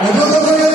男